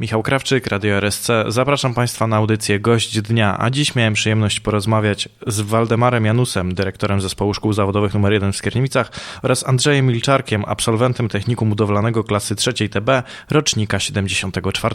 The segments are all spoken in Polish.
Michał Krawczyk, Radio RSC. Zapraszam Państwa na audycję Gość Dnia, a dziś miałem przyjemność porozmawiać z Waldemarem Janusem, dyrektorem Zespołu Szkół Zawodowych nr 1 w Skierniewicach oraz Andrzejem Milczarkiem, absolwentem Technikum Budowlanego klasy 3 TB, rocznika 74.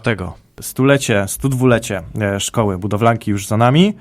Stulecie, 102-lecie e, szkoły budowlanki już za nami.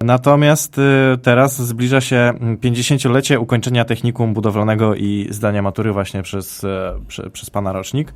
Natomiast e, teraz zbliża się 50-lecie ukończenia technikum budowlanego i zdania matury właśnie przez, e, przez, przez pana rocznik.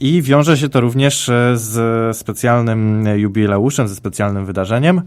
I wiąże się to również e, z specjalnym jubileuszem, ze specjalnym wydarzeniem.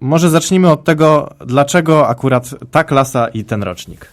Może zacznijmy od tego, dlaczego akurat ta klasa i ten rocznik.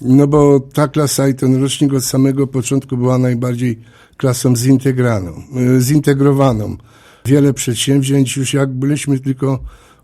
No bo ta klasa i ten rocznik od samego początku była najbardziej klasą zintegraną, e, zintegrowaną. Wiele przedsięwzięć już jak byliśmy tylko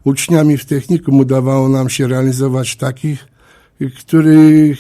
uczniami w technikum udawało nam się realizować takich, których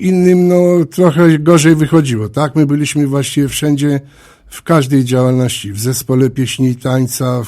innym no, trochę gorzej wychodziło. Tak, my byliśmy właściwie wszędzie, w każdej działalności, w zespole pieśni i tańca,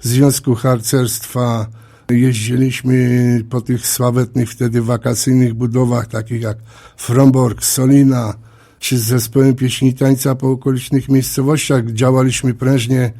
w Związku Harcerstwa, jeździliśmy po tych sławetnych wtedy wakacyjnych budowach, takich jak Fromborg, Solina, czy z zespołem pieśni i tańca po okolicznych miejscowościach. Działaliśmy prężnie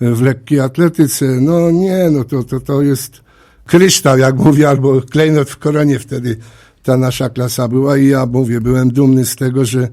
w lekkiej atletyce. No nie, no to, to, to jest kryształ, jak mówię, albo klejnot w koronie wtedy ta nasza klasa była i ja mówię, byłem dumny z tego, że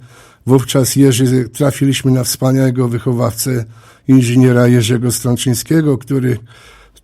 wówczas Jerzy, trafiliśmy na wspaniałego wychowawcę inżyniera Jerzego Strączyńskiego, który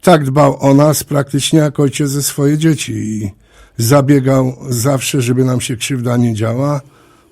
tak dbał o nas praktycznie jak ojciec ze swoje dzieci i zabiegał zawsze, żeby nam się krzywda nie działa,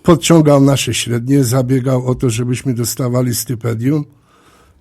podciągał nasze średnie, zabiegał o to, żebyśmy dostawali stypendium.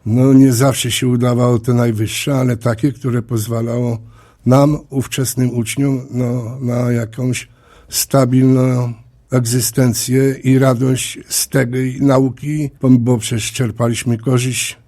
No nie zawsze się udawało te najwyższe, ale takie, które pozwalało nam, ówczesnym uczniom, no, na jakąś stabilną egzystencję i radość z tej nauki, bo przecież czerpaliśmy korzyść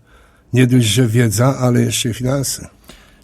nie dość, że wiedza, ale jeszcze finanse.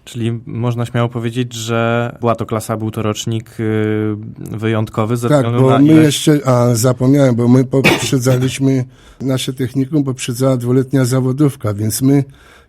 Czyli można śmiało powiedzieć, że była to klasa, był to rocznik y, wyjątkowy ze tak, bo my ilość... jeszcze, a zapomniałem, bo my poprzedzaliśmy nasze technikum, poprzedzała dwuletnia zawodówka, więc my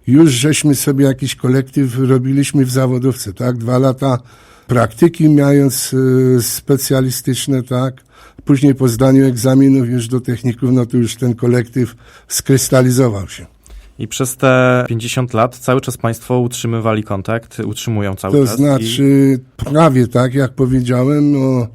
już żeśmy sobie jakiś kolektyw robiliśmy w zawodówce, tak? Dwa lata praktyki, mając y, specjalistyczne, tak? Później po zdaniu egzaminów już do techników, no to już ten kolektyw skrystalizował się. I przez te 50 lat cały czas Państwo utrzymywali kontakt, utrzymują cały To czas. znaczy, I... prawie tak, jak powiedziałem, no,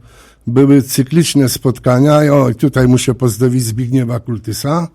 były cykliczne spotkania. O, tutaj muszę pozdrowić Zbigniewa Kultysa,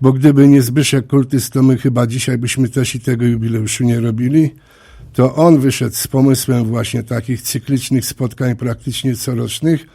bo gdyby nie Zbyszek Kultys, to my chyba dzisiaj byśmy też i tego jubileuszu nie robili. To on wyszedł z pomysłem właśnie takich cyklicznych spotkań praktycznie corocznych.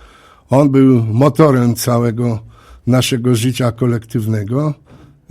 On był motorem całego naszego życia kolektywnego.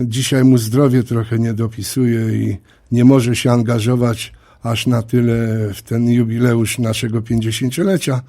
Dzisiaj mu zdrowie trochę nie dopisuje i nie może się angażować aż na tyle w ten jubileusz naszego 50-lecia,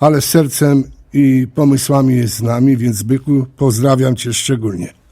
ale sercem i pomysłami jest z nami, więc Byku, pozdrawiam Cię szczególnie.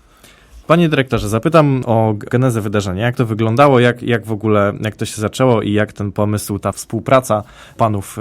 Panie dyrektorze, zapytam o genezę wydarzenia. Jak to wyglądało, jak, jak w ogóle, jak to się zaczęło i jak ten pomysł, ta współpraca panów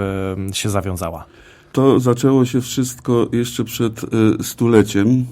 y, się zawiązała? To zaczęło się wszystko jeszcze przed y, stuleciem,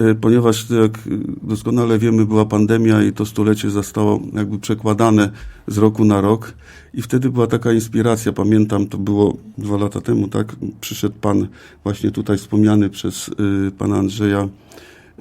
y, ponieważ jak doskonale wiemy, była pandemia i to stulecie zostało jakby przekładane z roku na rok i wtedy była taka inspiracja, pamiętam, to było dwa lata temu, tak, przyszedł pan właśnie tutaj wspomniany przez pana Andrzeja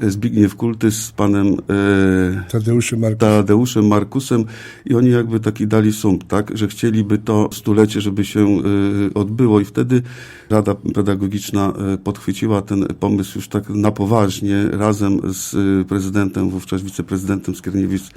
Zbigniew Kultys z panem e, Tadeuszem, Markusem. Tadeuszem Markusem i oni jakby taki dali sump, tak, że chcieliby to stulecie, żeby się e, odbyło i wtedy Rada Pedagogiczna e, podchwyciła ten pomysł już tak na poważnie razem z prezydentem, wówczas wiceprezydentem Skierniewic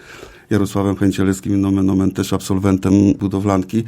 Jarosławem Chęcielewskim, nomen omen też absolwentem budowlanki.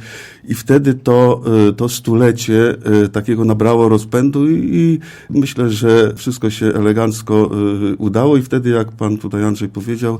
I wtedy to, to stulecie takiego nabrało rozpędu i, i myślę, że wszystko się elegancko udało i wtedy, jak pan tutaj Andrzej powiedział,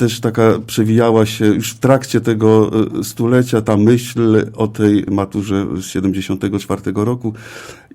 też taka przewijała się już w trakcie tego stulecia ta myśl o tej maturze z 74 roku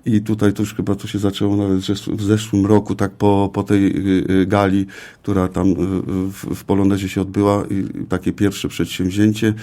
i tutaj to już chyba to się zaczęło nawet w zeszłym roku, tak po, po tej gali, która tam w, w Polonezie się odbyła takie pierwsze przedsięwzięcie.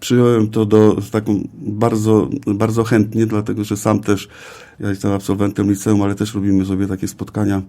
Przyjąłem to do, taką bardzo, bardzo chętnie, dlatego że sam też, ja jestem absolwentem liceum, ale też robimy sobie takie spotkania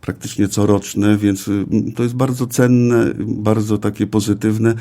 praktycznie coroczne, więc to jest bardzo cenne, bardzo takie pozytywne.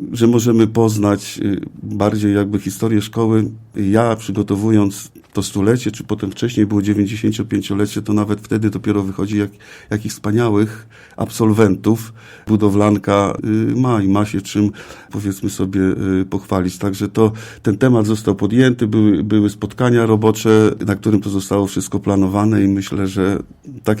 Że możemy poznać y, bardziej jakby historię szkoły. Ja przygotowując to stulecie, czy potem wcześniej było 95-lecie, to nawet wtedy dopiero wychodzi, jak, jakich wspaniałych absolwentów budowlanka y, ma i ma się czym, powiedzmy sobie, y, pochwalić. Także to, ten temat został podjęty, były, były spotkania robocze, na którym to zostało wszystko planowane i myślę, że tak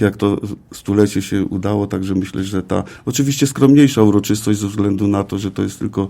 jak to stulecie się udało, także myślę, że ta oczywiście skromniejsza uroczystość ze względu na to, że to jest tylko,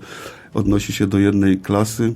odnosi się do jednej klasy,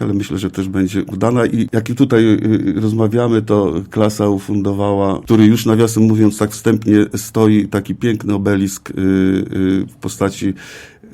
ale myślę, że też będzie udana i jak tutaj y, rozmawiamy, to klasa ufundowała, który już nawiasem mówiąc tak wstępnie stoi taki piękny obelisk y, y, w postaci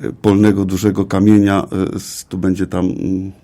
y, polnego, dużego kamienia. y, Tu będzie tam,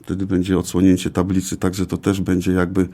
wtedy będzie odsłonięcie tablicy, także to też będzie jakby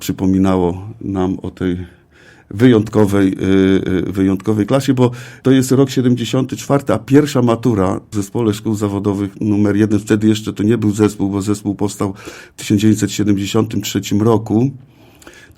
przypominało nam o tej wyjątkowej, y, y, wyjątkowej klasie, bo to jest rok 74, a pierwsza matura w zespole szkół zawodowych numer jeden, wtedy jeszcze to nie był zespół, bo zespół powstał w 1973 roku,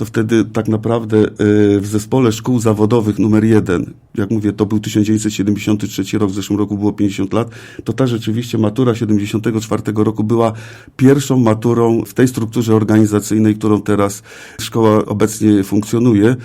to wtedy tak naprawdę y, w zespole szkół zawodowych numer jeden, jak mówię, to był 1973 rok, w zeszłym roku było 50 lat, to ta rzeczywiście matura 74 roku była pierwszą maturą w tej strukturze organizacyjnej, którą teraz szkoła obecnie funkcjonuje,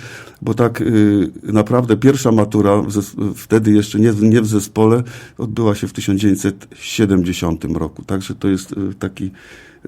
bo tak y, naprawdę pierwsza matura, wtedy jeszcze nie, w- nie w zespole, odbyła się w 1970 roku. Także to jest y, taki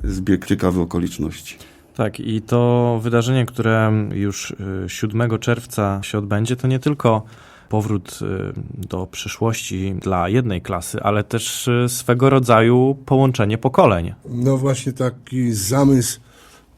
zbieg ciekawy okoliczności. Tak, i to wydarzenie, które już y, 7 czerwca się odbędzie, to nie tylko powrót y, do przyszłości dla jednej klasy, ale też y, swego rodzaju połączenie pokoleń. No właśnie taki zamysł,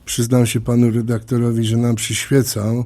przyznam się panu redaktorowi, że nam przyświecał,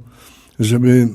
żeby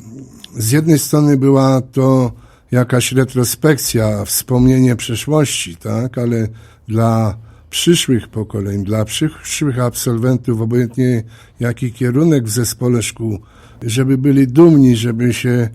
z jednej strony była to jakaś retrospekcja, wspomnienie przeszłości, tak, ale dla przyszłych pokoleń, dla przyszłych absolwentów, obojętnie jaki kierunek w zespole szkół, żeby byli dumni, żeby się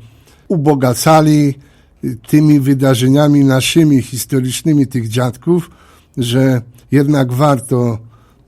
ubogacali tymi wydarzeniami naszymi, historycznymi tych dziadków, że jednak warto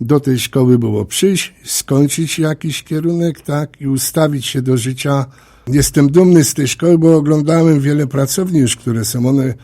do tej szkoły było przyjść, skończyć jakiś kierunek, tak, i ustawić się do życia. Jestem dumny z tej szkoły, bo oglądałem wiele pracowni już, które są one.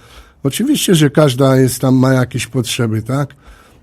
Oczywiście, że każda jest tam, ma jakieś potrzeby, tak,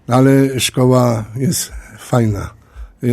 ale szkoła jest fajna.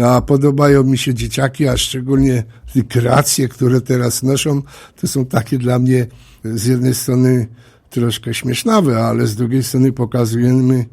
A podobają mi się dzieciaki, a szczególnie te kreacje, które teraz noszą, to są takie dla mnie z jednej strony troszkę śmiesznawe, ale z drugiej strony pokazujemy,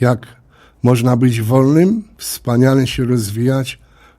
jak można być wolnym, wspaniale się rozwijać,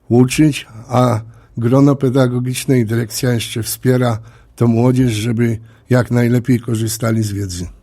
uczyć, a grono pedagogiczne i dyrekcja jeszcze wspiera tą młodzież, żeby jak najlepiej korzystali z wiedzy.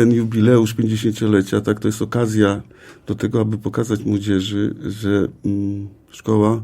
Ten jubileusz 50-lecia, tak, to jest okazja do tego, aby pokazać młodzieży, że mm, szkoła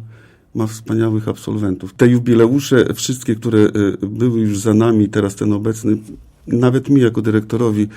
ma wspaniałych absolwentów. Te jubileusze, wszystkie, które y, były już za nami, teraz ten obecny, nawet mi jako dyrektorowi,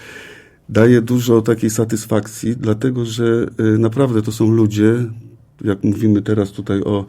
daje dużo takiej satysfakcji, dlatego że y, naprawdę to są ludzie, jak mówimy teraz tutaj o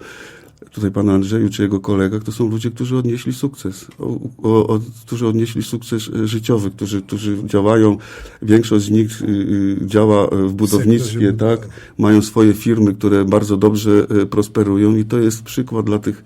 tutaj pana Andrzeju czy jego kolegach, to są ludzie, którzy odnieśli sukces, o, o, o, którzy odnieśli sukces e, życiowy, którzy, którzy działają, większość z nich y, y, działa e, w budownictwie, tak, budowy. mają swoje firmy, które bardzo dobrze e, prosperują i to jest przykład dla tych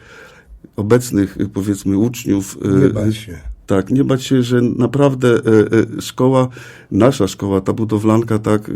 obecnych, y, powiedzmy, uczniów. Nie bać się. tak, nie bać się, że naprawdę e, e, szkoła, nasza szkoła, ta budowlanka, tak, y,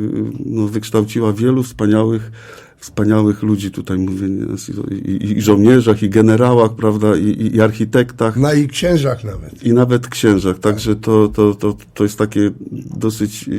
no, wykształciła wielu wspaniałych, wspaniałych ludzi, tutaj mówię, nie, i, i żołnierzach, i generałach, prawda, i, i, i architektach, Na ich księżach nawet. i nawet księżach, także to, to, to, to jest takie dosyć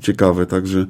ciekawe, także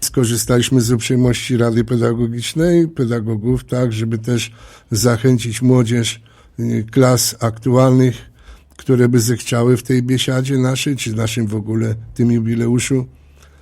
Skorzystaliśmy z uprzejmości Rady Pedagogicznej, pedagogów, tak, żeby też zachęcić młodzież y, klas aktualnych, które by zechciały w tej biesiadzie naszej, czy naszym w ogóle tym jubileuszu,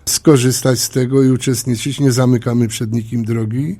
skorzystać z tego i uczestniczyć. Nie zamykamy przed nikim drogi.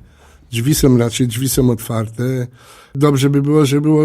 Drzwi są raczej, drzwi są otwarte. Dobrze by było, żeby było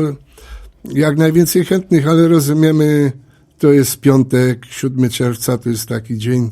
jak najwięcej chętnych, ale rozumiemy, to jest piątek, 7 czerwca, to jest taki dzień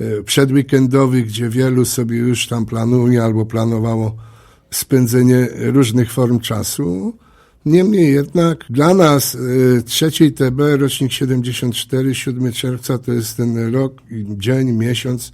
e, przedweekendowy, gdzie wielu sobie już tam planuje albo planowało spędzenie różnych form czasu. Niemniej jednak dla nas e, trzeciej TB, rocznik 74, 7 czerwca to jest ten rok, dzień, miesiąc,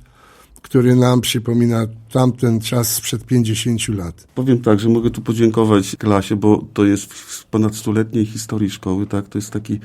który nam przypomina tamten czas sprzed 50 lat. Powiem tak, że mogę tu podziękować klasie, bo to jest w ponad stuletniej historii szkoły, tak? To jest taki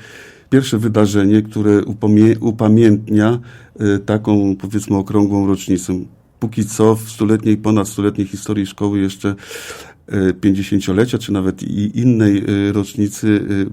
pierwsze wydarzenie, które upamie- upamiętnia y, taką, powiedzmy, okrągłą rocznicę. Póki co w stuletniej, ponad stuletniej historii szkoły jeszcze y, 50-lecia, czy nawet i innej y, rocznicy, y,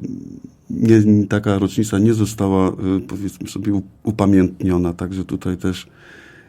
nie, taka rocznica nie została, powiedzmy sobie, upamiętniona. Także tutaj też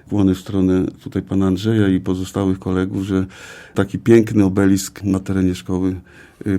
kłony w stronę tutaj pana Andrzeja i pozostałych kolegów, że taki piękny obelisk na terenie szkoły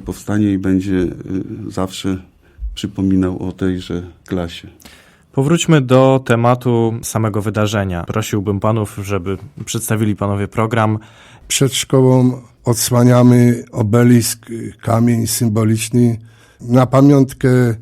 powstanie i będzie zawsze przypominał o tejże klasie. Powróćmy do tematu samego wydarzenia. Prosiłbym panów, żeby przedstawili panowie program. Przed szkołą odsłaniamy obelisk, kamień symboliczny na pamiątkę e,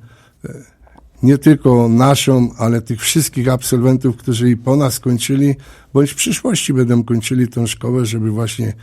nie tylko naszą, ale tych wszystkich absolwentów, którzy i po nas kończyli, bądź w przyszłości będą kończyli tą szkołę, żeby właśnie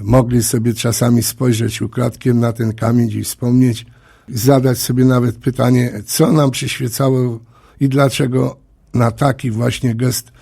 mogli sobie czasami spojrzeć ukradkiem na ten kamień i wspomnieć, zadać sobie nawet pytanie, co nam przyświecało i dlaczego na taki właśnie gest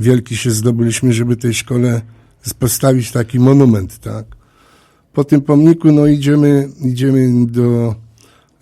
wielki się zdobyliśmy, żeby tej szkole postawić taki monument, tak. Po tym pomniku, no idziemy, idziemy do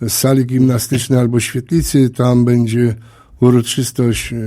sali gimnastycznej albo świetlicy, tam będzie uroczystość e,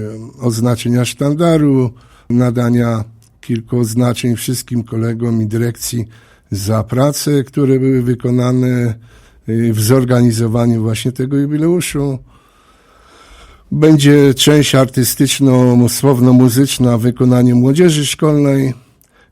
oznaczenia sztandaru, nadania kilku oznaczeń wszystkim kolegom i dyrekcji za prace, które były wykonane e, w zorganizowaniu właśnie tego jubileuszu. Będzie część artystyczno-słowno-muzyczna w wykonaniu młodzieży szkolnej,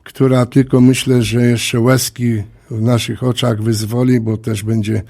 która tylko myślę, że jeszcze łezki w naszych oczach wyzwoli, bo też będzie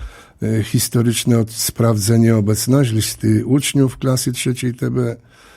e, historyczne sprawdzenie obecności listy uczniów klasy trzeciej TB,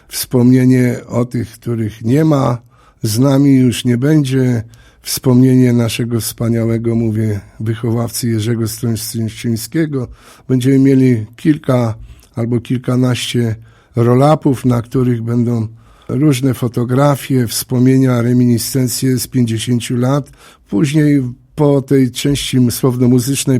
wspomnienie o tych, których nie ma, z nami już nie będzie, wspomnienie naszego wspaniałego, mówię, wychowawcy Jerzego Strączyńskiego. Będziemy mieli kilka albo kilkanaście rolapów, na których będą różne fotografie, wspomnienia, reminiscencje z 50 lat. Później po tej części słowno-muzycznej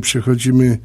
przechodzimy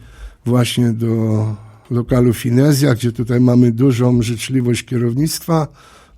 właśnie do lokalu Finezja, gdzie tutaj mamy dużą życzliwość kierownictwa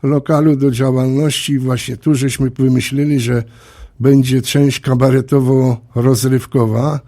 lokalu do działalności. Właśnie tu żeśmy wymyślili, że będzie część kabaretowo-rozrywkowa,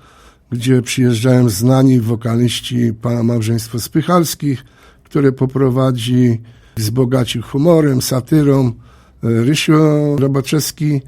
gdzie przyjeżdżają znani wokaliści pana małżeństwa Spychalskich, które poprowadzi wzbogaci humorem, satyrą e, Rysio Robaczewski.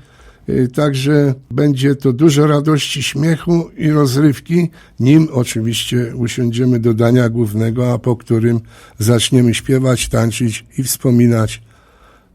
E, Także będzie to dużo radości, śmiechu i rozrywki, nim oczywiście usiądziemy do dania głównego, a po którym zaczniemy śpiewać, tańczyć i wspominać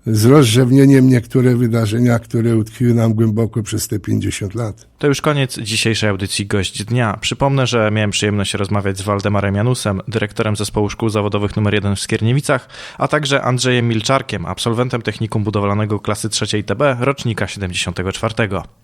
z rozrzewnieniem niektóre wydarzenia, które utkwiły nam głęboko przez te 50 lat. To już koniec dzisiejszej audycji Gość Dnia. Przypomnę, że miałem przyjemność rozmawiać z Waldemarem Janusem, dyrektorem Zespołu Szkół Zawodowych nr 1 w Skierniewicach, a także Andrzejem Milczarkiem, absolwentem Technikum Budowlanego klasy trzeciej TB, rocznika 74.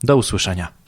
Do usłyszenia.